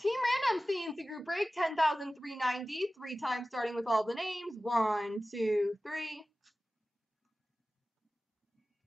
Team Random CNC Group Break 10,390. Three times starting with all the names. One, two, three.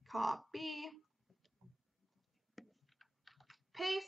Copy. Paste.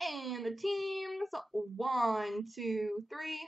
And the teams. One, two, three.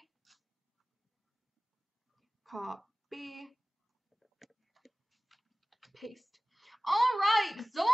Copy. Paste. All right, Zone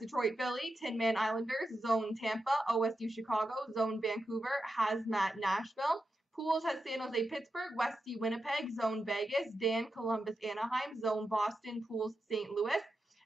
Detroit Philly, Tin Man Islanders, Zone Tampa, OSU Chicago, Zone Vancouver, Hazmat Nashville. Pools has San Jose Pittsburgh, Westy Winnipeg, Zone Vegas, Dan Columbus Anaheim, Zone Boston, Pools St. Louis,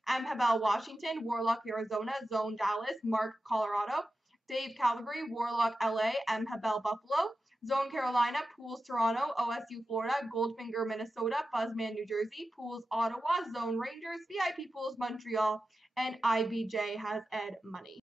M Habel Washington, Warlock Arizona, Zone Dallas, Mark Colorado, Dave Calgary, Warlock LA, M Habel Buffalo, Zone Carolina, Pools Toronto, OSU Florida, Goldfinger Minnesota, Buzzman New Jersey, Pools Ottawa, Zone Rangers, VIP Pools Montreal, and IBJ has Edmonton.